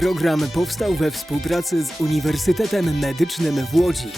Program powstał we współpracy z Uniwersytetem Medycznym w Łodzi.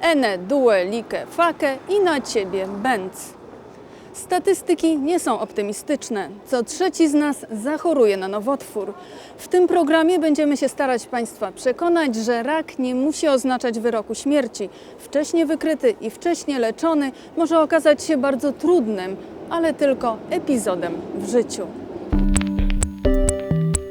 Ene, due, like, fake i na ciebie bęc. Statystyki nie są optymistyczne. Co trzeci z nas zachoruje na nowotwór. W tym programie będziemy się starać Państwa przekonać, że rak nie musi oznaczać wyroku śmierci. Wcześnie wykryty i wcześnie leczony może okazać się bardzo trudnym, ale tylko epizodem w życiu.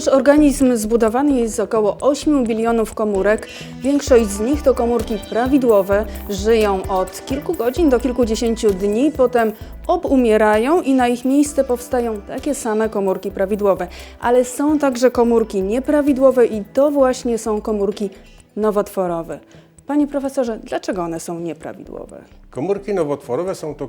Nasz organizm zbudowany jest z około 8 bilionów komórek. Większość z nich to komórki prawidłowe, żyją od kilku godzin do kilkudziesięciu dni, potem obumierają i na ich miejsce powstają takie same komórki prawidłowe. Ale są także komórki nieprawidłowe i to właśnie są komórki nowotworowe. Panie profesorze, dlaczego one są nieprawidłowe? Komórki nowotworowe są to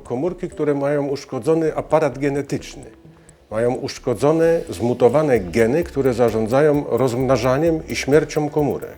komórki, które mają uszkodzony aparat genetyczny. Mają uszkodzone, zmutowane geny, które zarządzają rozmnażaniem i śmiercią komórek.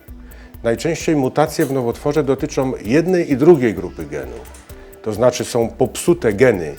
Najczęściej mutacje w nowotworze dotyczą jednej i drugiej grupy genów. To znaczy są popsute geny,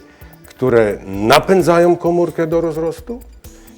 które napędzają komórkę do rozrostu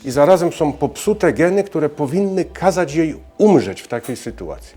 i zarazem są popsute geny, które powinny kazać jej umrzeć w takiej sytuacji.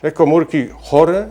Te komórki chore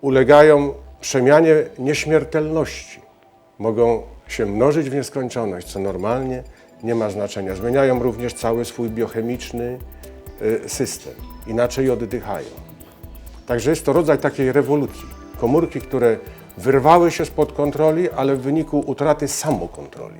ulegają przemianie nieśmiertelności. Mogą się mnożyć w nieskończoność, co normalnie nie ma znaczenia. Zmieniają również cały swój biochemiczny y, system. Inaczej oddychają. Także jest to rodzaj takiej rewolucji. Komórki, które wyrwały się spod kontroli, ale w wyniku utraty samokontroli.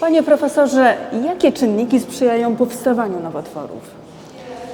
Panie profesorze, jakie czynniki sprzyjają powstawaniu nowotworów?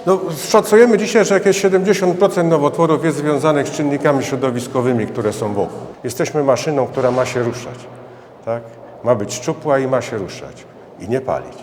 No, szacujemy dzisiaj, że jakieś 70% nowotworów jest związanych z czynnikami środowiskowymi, które są wokół. Jesteśmy maszyną, która ma się ruszać. Tak? Ma być szczupła i ma się ruszać. I nie palić.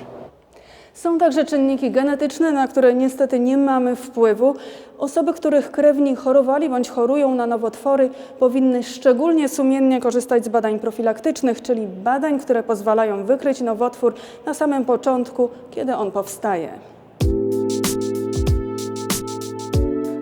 Są także czynniki genetyczne, na które niestety nie mamy wpływu. Osoby, których krewni chorowali bądź chorują na nowotwory, powinny szczególnie sumiennie korzystać z badań profilaktycznych, czyli badań, które pozwalają wykryć nowotwór na samym początku, kiedy on powstaje.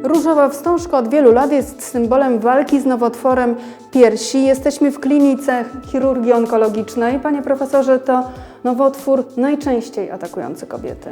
Różowa wstążka od wielu lat jest symbolem walki z nowotworem piersi. Jesteśmy w klinice chirurgii onkologicznej. Panie profesorze, to nowotwór najczęściej atakujący kobiety.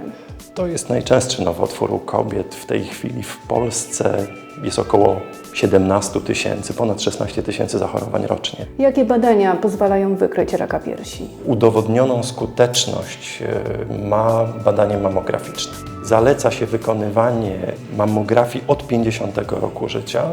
To jest najczęstszy nowotwór u kobiet. W tej chwili w Polsce jest około 17 tysięcy, ponad 16 tysięcy zachorowań rocznie. Jakie badania pozwalają wykryć raka piersi? Udowodnioną skuteczność e, ma badanie mammograficzne. Zaleca się wykonywanie mammografii od 50 roku życia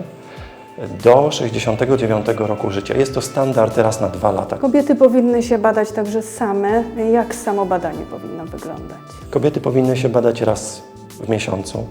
do 69 roku życia. Jest to standard teraz na dwa lata. Kobiety powinny się badać także same. Jak samo badanie powinno wyglądać? Kobiety powinny się badać raz w miesiącu.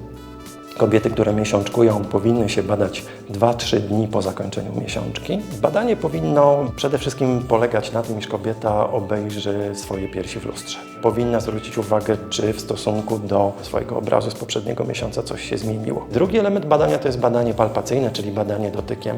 Kobiety, które miesiączkują, powinny się badać 2-3 dni po zakończeniu miesiączki. Badanie powinno przede wszystkim polegać na tym, iż kobieta obejrzy swoje piersi w lustrze. Powinna zwrócić uwagę, czy w stosunku do swojego obrazu z poprzedniego miesiąca coś się zmieniło. Drugi element badania to jest badanie palpacyjne, czyli badanie dotykiem.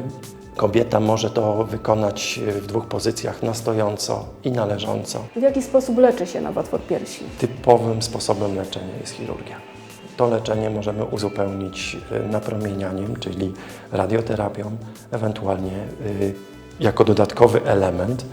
Kobieta może to wykonać w dwóch pozycjach, na stojąco i na leżąco. W jaki sposób leczy się nowotwór piersi? Typowym sposobem leczenia jest chirurgia. To leczenie możemy uzupełnić y, napromienianiem, czyli radioterapią, ewentualnie y, jako dodatkowy element.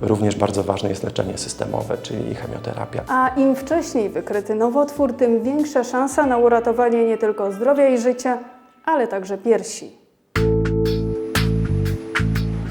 Również bardzo ważne jest leczenie systemowe, czyli chemioterapia. A im wcześniej wykryty nowotwór, tym większa szansa na uratowanie nie tylko zdrowia i życia, ale także piersi.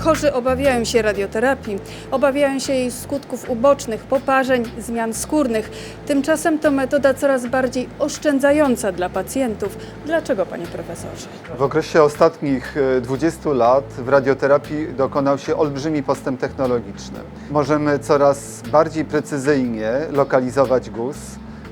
Chorzy obawiają się radioterapii, obawiają się jej skutków ubocznych, poparzeń, zmian skórnych. Tymczasem to metoda coraz bardziej oszczędzająca dla pacjentów. Dlaczego, panie profesorze? W okresie ostatnich e, 20 lat w radioterapii dokonał się olbrzymi postęp technologiczny. Możemy coraz bardziej precyzyjnie lokalizować guz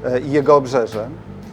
e, i jego obrzeże.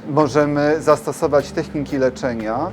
Możemy zastosować techniki leczenia,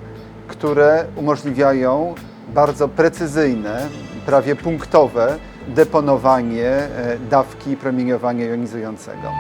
które umożliwiają bardzo precyzyjne, prawie punktowe deponowanie e, dawki promieniowania jonizującego.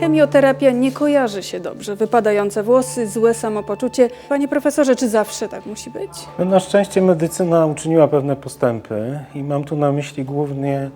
Chemioterapia nie kojarzy się dobrze. Wypadające włosy, złe samopoczucie. Panie profesorze, czy zawsze tak musi być? No, na szczęście medycyna uczyniła pewne postępy i mam tu na myśli głównie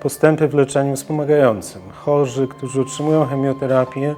postępy w leczeniu wspomagającym. Chorzy, którzy otrzymują chemioterapię,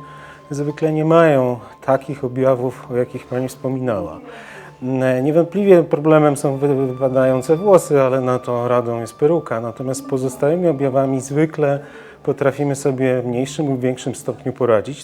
zwykle nie mają takich objawów, o jakich Pani wspominała. Mm, Niewątpliwie problemem są wy- wypadające włosy, ale na to radą jest peruka. Natomiast z pozostałymi objawami zwykle potrafimy sobie w mniejszym lub większym stopniu poradzić.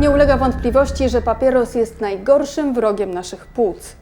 Nie ulega wątpliwości, że papieros jest najgorszym wrogiem naszych płuc.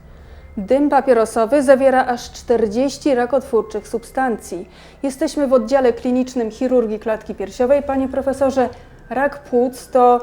Dym papierosowy zawiera aż 40 rakotwórczych substancji. Jesteśmy w oddziale klinicznym chirurgii klatki piersiowej. Panie profesorze, rak płuc to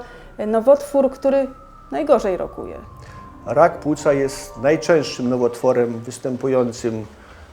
nowotwór, który najgorzej rokuje. Rak płuca jest najczęstszym nowotworem występującym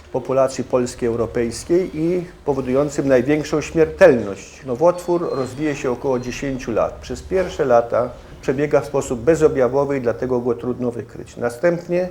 w populacji polskiej, europejskiej i powodującym największą śmiertelność. Nowotwór rozwija się około 10 lat. Przez pierwsze lata przebiega w sposób bezobjawowy i dlatego go trudno wykryć. Następnie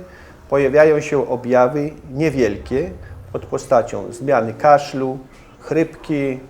pojawiają się objawy niewielkie pod postacią zmiany kaszlu, chrypki,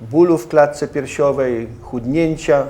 bólu w klatce piersiowej, chudnięcia.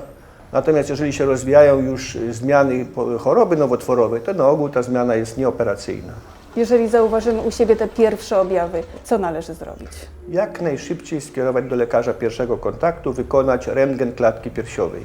Natomiast jeżeli się rozwijają już zmiany choroby nowotworowej, to na ogół ta zmiana jest nieoperacyjna. Jeżeli zauważymy u siebie te pierwsze objawy, co należy zrobić? Jak najszybciej skierować do lekarza pierwszego kontaktu, wykonać rentgen klatki piersiowej.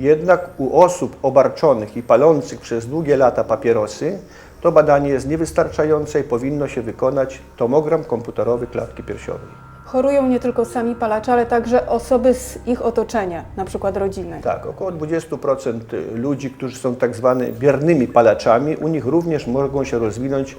Jednak u osób obarczonych i palących przez długie lata papierosy to badanie jest niewystarczające i powinno się wykonać tomogram komputerowy klatki piersiowej. Chorują nie tylko sami palacze, ale także osoby z ich otoczenia, na przykład rodziny. Tak, około 20% ludzi, którzy są tak zwanymi biernymi palaczami, u nich również mogą się rozwinąć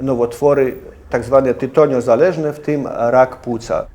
nowotwory tak zwane tytoniozależne, w tym rak płuca.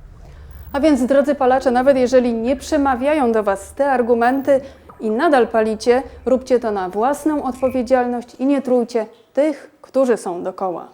A więc, drodzy palacze, nawet jeżeli nie przemawiają do Was te argumenty i nadal palicie, róbcie to na własną odpowiedzialność i nie trójcie tych, którzy są dokoła.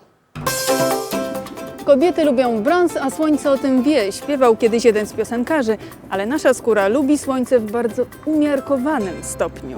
Kobiety lubią brąz, a słońce o tym wie, śpiewał kiedyś jeden z piosenkarzy, ale nasza skóra lubi słońce w bardzo umiarkowanym stopniu.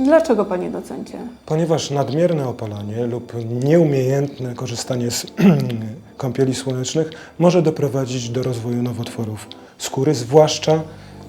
Dlaczego, panie docencie? Ponieważ nadmierne opalanie lub nieumiejętne korzystanie z kąpieli słonecznych może doprowadzić do rozwoju nowotworów skóry, zwłaszcza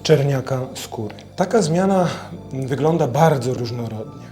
czerniaka skóry. Taka zmiana wygląda bardzo różnorodnie.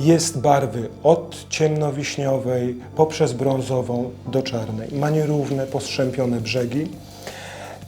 Jest barwy od ciemnowiśniowej poprzez brązową do czarnej. Ma nierówne, postrzępione brzegi,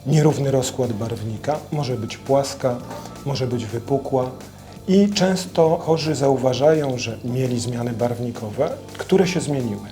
nierówny rozkład barwnika, może być płaska, może być wypukła i często chorzy zauważają, że mieli zmiany barwnikowe, które się zmieniły.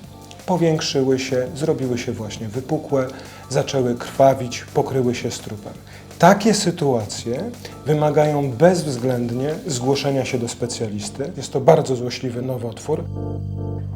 Powiększyły się, zrobiły się właśnie wypukłe, zaczęły krwawić, pokryły się strupem. Takie sytuacje wymagają bezwzględnie zgłoszenia się do specjalisty. Jest to bardzo złośliwy nowotwór.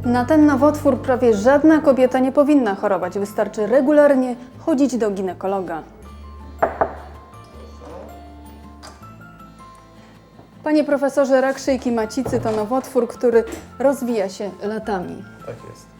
Na ten nowotwór prawie żadna kobieta nie powinna chorować. Wystarczy regularnie chodzić do ginekologa. Panie profesorze, rak szyjki macicy to nowotwór, który rozwija się latami. Tak jest.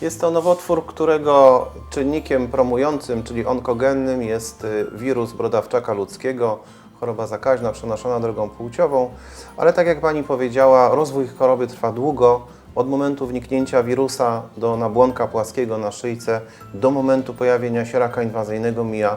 Jest to nowotwór, którego czynnikiem promującym, czyli onkogennym jest y, wirus brodawczaka ludzkiego, choroba zakaźna przenoszona drogą płciową, ale tak jak Pani powiedziała, rozwój choroby trwa długo, od momentu wniknięcia wirusa do nabłonka płaskiego na szyjce, do momentu pojawienia się raka inwazyjnego mija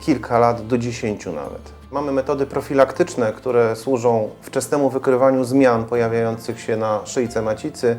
kilka lat, do 10 nawet. Mamy metody profilaktyczne, które służą wczesnemu wykrywaniu zmian pojawiających się na szyjce macicy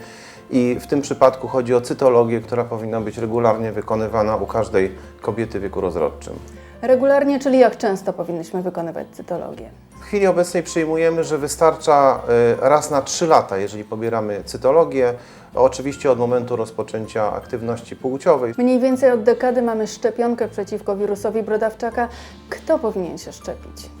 i w tym przypadku chodzi o cytologię, która powinna być regularnie wykonywana u każdej kobiety w wieku rozrodczym. Regularnie, czyli jak często powinnyśmy wykonywać cytologię? W chwili obecnej przyjmujemy, że wystarcza y, raz na 3 lata, jeżeli pobieramy cytologię, oczywiście od momentu rozpoczęcia aktywności płciowej. Mniej więcej od dekady mamy szczepionkę przeciwko wirusowi brodawczaka. Kto powinien się szczepić?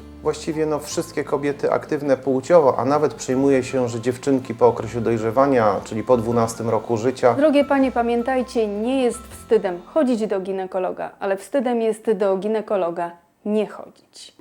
Właściwie no, wszystkie kobiety aktywne płciowo, a nawet przyjmuje się, że dziewczynki po okresie dojrzewania, czyli po 12 roku życia, Drogie panie, pamiętajcie, nie jest wstydem chodzić do ginekologa, ale wstydem jest do ginekologa nie chodzić.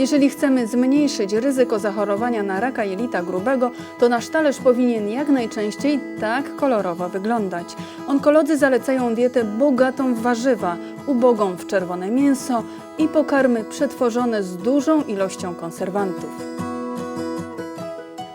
Jeżeli chcemy zmniejszyć ryzyko zachorowania na raka jelita grubego, to nasz talerz powinien jak najczęściej tak kolorowo wyglądać. Onkolodzy zalecają dietę bogatą w warzywa, ubogą w czerwone mięso i pokarmy przetworzone z dużą ilością konserwantów.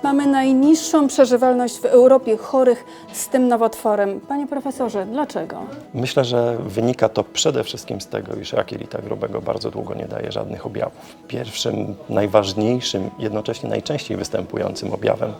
Mamy najniższą przeżywalność w Europie chorych z tym nowotworem. Panie profesorze, dlaczego? Myślę, że wynika to przede wszystkim z tego, iż rak jelita grubego bardzo długo nie daje żadnych objawów. Pierwszym, najważniejszym, jednocześnie najczęściej występującym objawem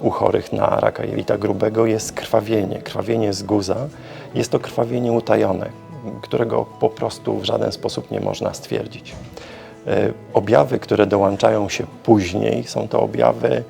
u chorych na raka jelita grubego jest krwawienie, krwawienie z guza. Jest to krwawienie utajone, którego po prostu w żaden sposób nie można stwierdzić. E, Objawy, które dołączają się później, są to objawy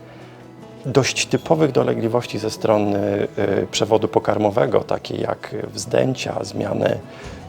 dość typowych dolegliwości ze strony y, przewodu pokarmowego, takie jak wzdęcia, zmiany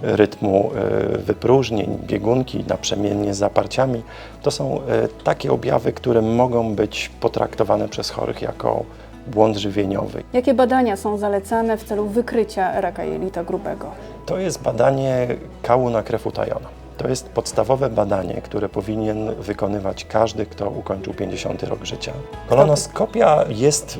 rytmu y, wypróżnień, biegunki naprzemiennie z zaparciami. To są y, takie objawy, które mogą być potraktowane przez chorych jako błąd żywieniowy. Jakie badania są zalecane w celu wykrycia raka jelita grubego? To jest badanie kału na krew utajona. To jest podstawowe badanie, które powinien wykonywać każdy, kto ukończył 50 rok życia. Kolonoskopia jest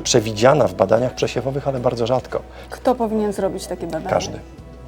przewidziana w badaniach przesiewowych, ale bardzo rzadko. Kto powinien zrobić takie badanie? Każdy.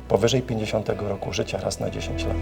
Powyżej 50 roku życia raz na 10 lat.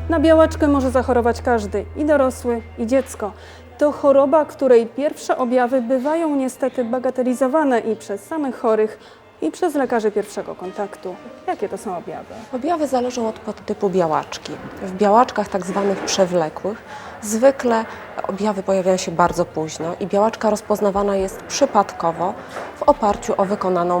Na białaczkę może zachorować każdy, i dorosły, i dziecko. To choroba, której pierwsze objawy bywają niestety bagatelizowane i przez samych chorych, i przez lekarzy pierwszego kontaktu. Jakie to są objawy? Objawy zależą od podtypu białaczki. W białaczkach tak zwanych przewlekłych zwykle objawy pojawiają się bardzo późno i białaczka rozpoznawana jest przypadkowo w oparciu o wykonaną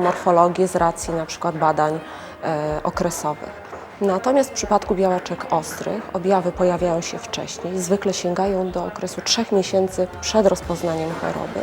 morfologię z racji przykład badań e, okresowych. Natomiast w przypadku białaczek ostrych objawy pojawiają się wcześniej, zwykle sięgają do okresu 3 miesięcy przed rozpoznaniem choroby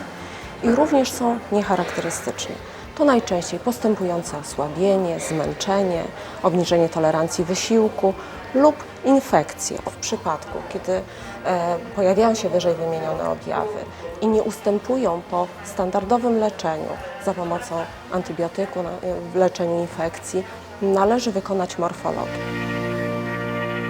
i również są niecharakterystyczne. To najczęściej postępujące osłabienie, zmęczenie, obniżenie tolerancji wysiłku lub infekcje. W przypadku, kiedy e, pojawiają się wyżej wymienione objawy i nie ustępują po standardowym leczeniu za pomocą antybiotyku na, w leczeniu infekcji, należy wykonać morfologię.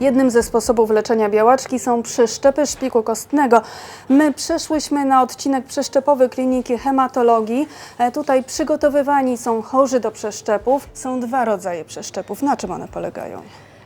Jednym ze sposobów leczenia białaczki są przeszczepy szpiku kostnego. My przeszłyśmy na odcinek przeszczepowy kliniki hematologii. E, Tutaj przygotowywani są chorzy do przeszczepów. Są dwa rodzaje przeszczepów. Na czym one polegają?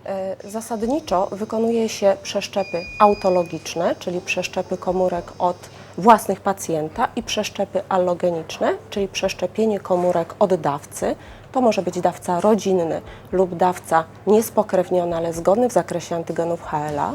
E, Zasadniczo wykonuje się przeszczepy autologiczne, czyli przeszczepy komórek od własnych pacjenta i przeszczepy allogeniczne, czyli przeszczepienie komórek od dawcy. To może być dawca rodzinny lub dawca niespokrewniony, ale zgodny w zakresie antygenów HLA.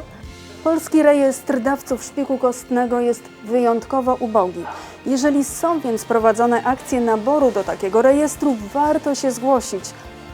Polski rejestr dawców szpiku kostnego jest wyjątkowo ubogi. Jeżeli są więc prowadzone akcje naboru do takiego rejestru, warto się zgłosić.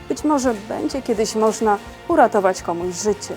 Być może będzie kiedyś można uratować komuś życie.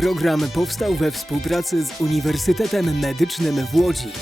Program powstał we współpracy z Uniwersytetem Medycznym w Łodzi.